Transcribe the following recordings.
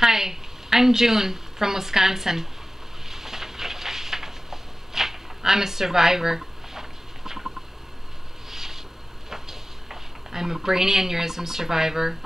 Hi, I'm June from Wisconsin. I'm a survivor. I'm a brain aneurysm survivor.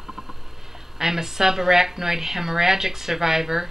I'm a subarachnoid hemorrhagic survivor.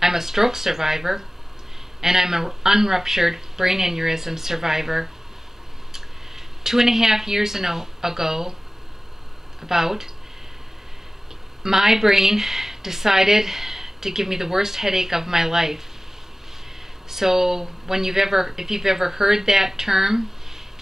I'm a stroke survivor. And I'm an unruptured brain aneurysm survivor. Two and a half years ago, about, my brain decided to give me the worst headache of my life. So when you've ever, if you've ever heard that term,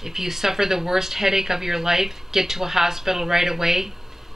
if you suffer the worst headache of your life, get to a hospital right away.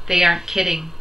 They aren't kidding.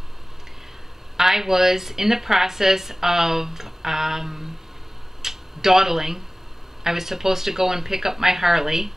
I was in the process of um, dawdling. I was supposed to go and pick up my Harley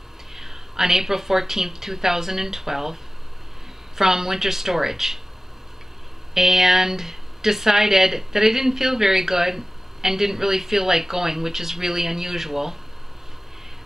on April 14th, 2012 from winter storage and decided that I didn't feel very good and didn't really feel like going, which is really unusual.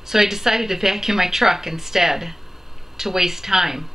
So I decided to vacuum my truck instead to waste time.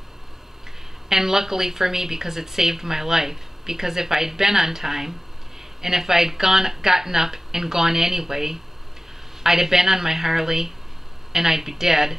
And luckily for me, because it saved my life, because if I'd been on time and if I'd gone, gotten up and gone anyway, I'd have been on my Harley and I'd be dead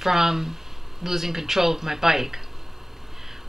from losing control of my bike.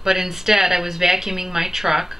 But instead, I was vacuuming my truck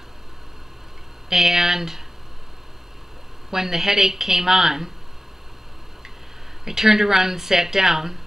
and when the headache came on, I turned around and sat down,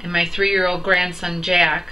and my three year old grandson Jack,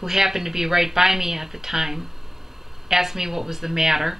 who happened to be right by me at the time, asked me what was the matter,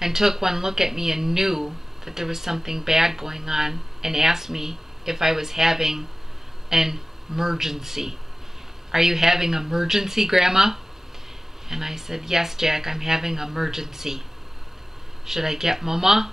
and took one look at me and knew that there was something bad going on, and asked me if I was having an emergency. Are you having emergency, Grandma? And I said, Yes, Jack, I'm having emergency. Should I get Mama?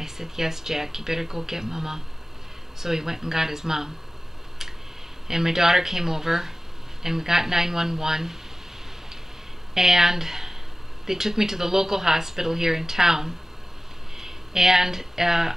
I said, Yes, Jack, you better go get Mama. So he went and got his mom. And my daughter came over and we got 911. And they took me to the local hospital here in town. And uh,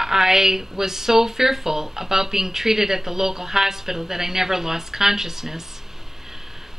I was so fearful about being treated at the local hospital that I never lost consciousness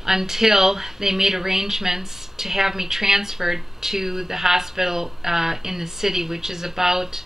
until they made arrangements to have me transferred to the hospital uh, in the city, which is about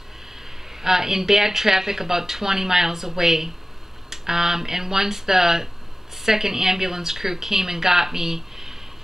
uh, in bad traffic about 20 miles away. Um, and once the second ambulance crew came and got me,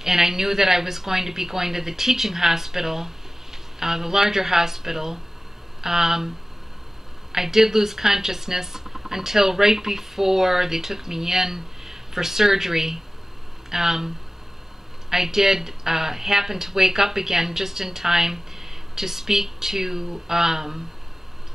and I knew that I was going to be going to the teaching hospital, uh, the larger hospital, um, I did lose consciousness until right before they took me in for surgery um, I did uh, happen to wake up again just in time to speak to um,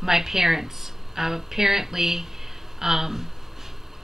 my parents. Uh, apparently, um,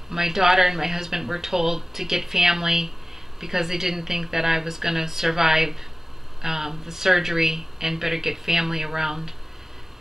my daughter and my husband were told to get family because they didn't think that I was going to survive um, the surgery and better get family around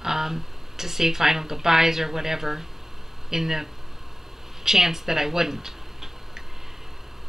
um, to say final goodbyes or whatever in the chance that I wouldn't.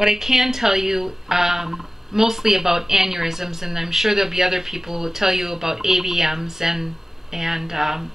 What I can tell you, um, mostly about aneurysms, and I'm sure there'll be other people who will tell you about AVMs and and um,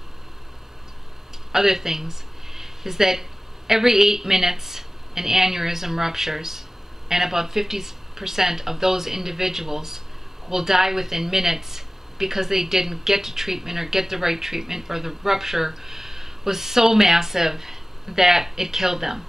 other things, is that every eight minutes an aneurysm ruptures, and about 50% of those individuals will die within minutes because they didn't get to treatment or get the right treatment, or the rupture was so massive that it killed them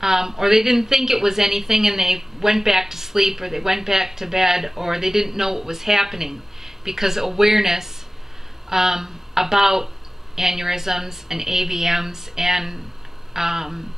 um, or they didn't think it was anything and they went back to sleep or they went back to bed or they didn't know what was happening because awareness um, about aneurysms and AVMs and um,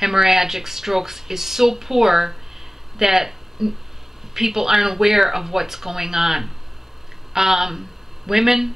hemorrhagic strokes is so poor that people aren't aware of what's going on. Um, women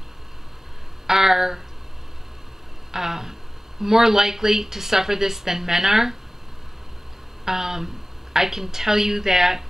are uh, more likely to suffer this than men are. Um, I can tell you that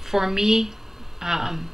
for me, um,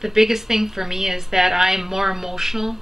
the biggest thing for me is that I'm more emotional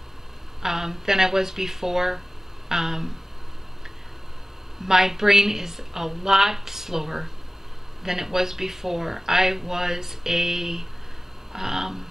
um, than I was before. Um, my brain is a lot slower than it was before. I was a um,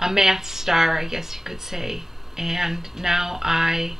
a math star, I guess you could say and now I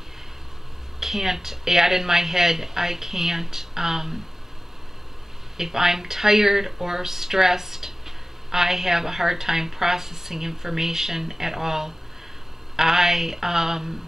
can't add in my head I can't um, if I'm tired or stressed, I have a hard time processing information at all. I um,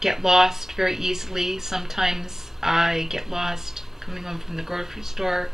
get lost very easily. Sometimes I get lost coming home from the grocery store,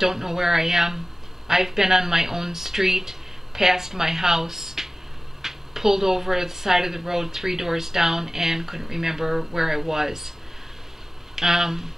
don't know where I am. I've been on my own street, past my house, pulled over at the side of the road three doors down, and couldn't remember where I was. Um,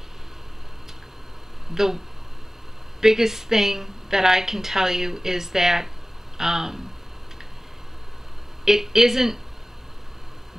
the biggest thing that I can tell you is that um, it isn't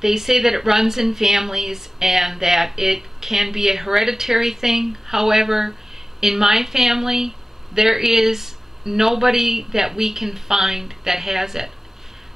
they say that it runs in families and that it can be a hereditary thing. However, in my family, there is nobody that we can find that has it.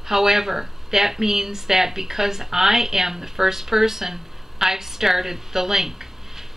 However, that means that because I am the first person, I've started the link.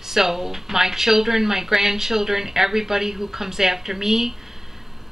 So my children, my grandchildren, everybody who comes after me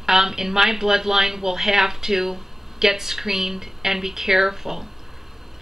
um, in my bloodline will have to get screened and be careful.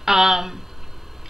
Um,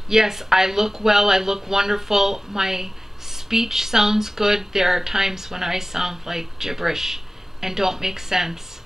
yes, I look well, I look wonderful, my speech sounds good. There are times when I sound like gibberish and don't make sense.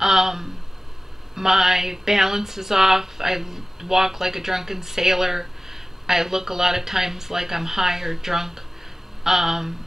Um, my balance is off. I walk like a drunken sailor. I look a lot of times like I'm high or drunk. Um,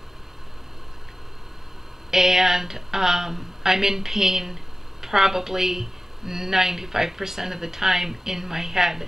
and um, I'm in pain probably 95% of the time in my head.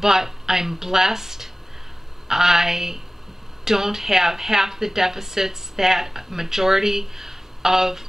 But I'm blessed. I don't have half the deficits that majority of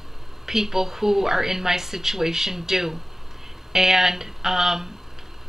people who are in my situation do. And um,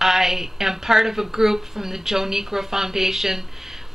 I am part of a group from the Joe Niekro Foundation.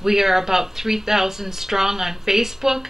We are about 3,000 strong on Facebook,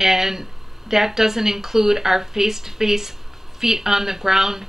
and that doesn't include our face to face, feet on the ground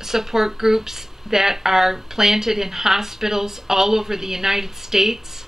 support groups that are planted in hospitals all over the United States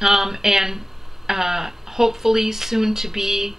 um, and uh, hopefully soon to be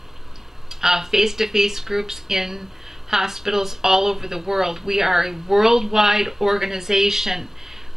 face to face groups in hospitals all over the world. We are a worldwide organization.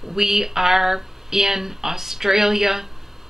We are in Australia,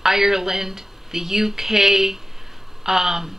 Ireland, the UK, um,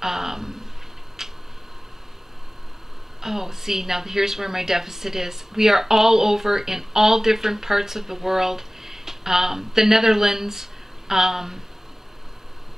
um, oh, see, now here's where my deficit is. We are all over in all different parts of the world. Um, the Netherlands, um,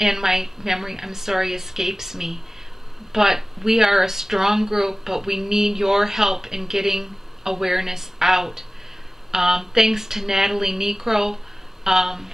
and my memory, I'm sorry, escapes me but we are a strong group, but we need your help in getting awareness out. Um, thanks to Natalie Niekro, um,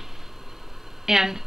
and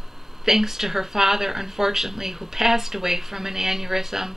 thanks to her father, unfortunately, who passed away from an aneurysm,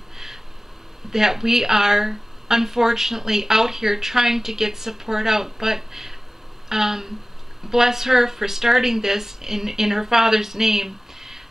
that we are unfortunately out here trying to get support out. But um, bless her for starting this in, in her father's name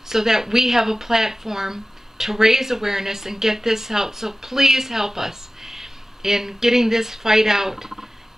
so that we have a platform to raise awareness and get this out. So please help us in getting this fight out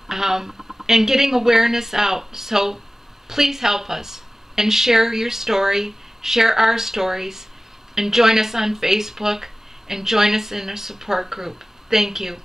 um, and getting awareness out. So please help us and share your story, share our stories, and join us on Facebook and join us in a support group. Thank you.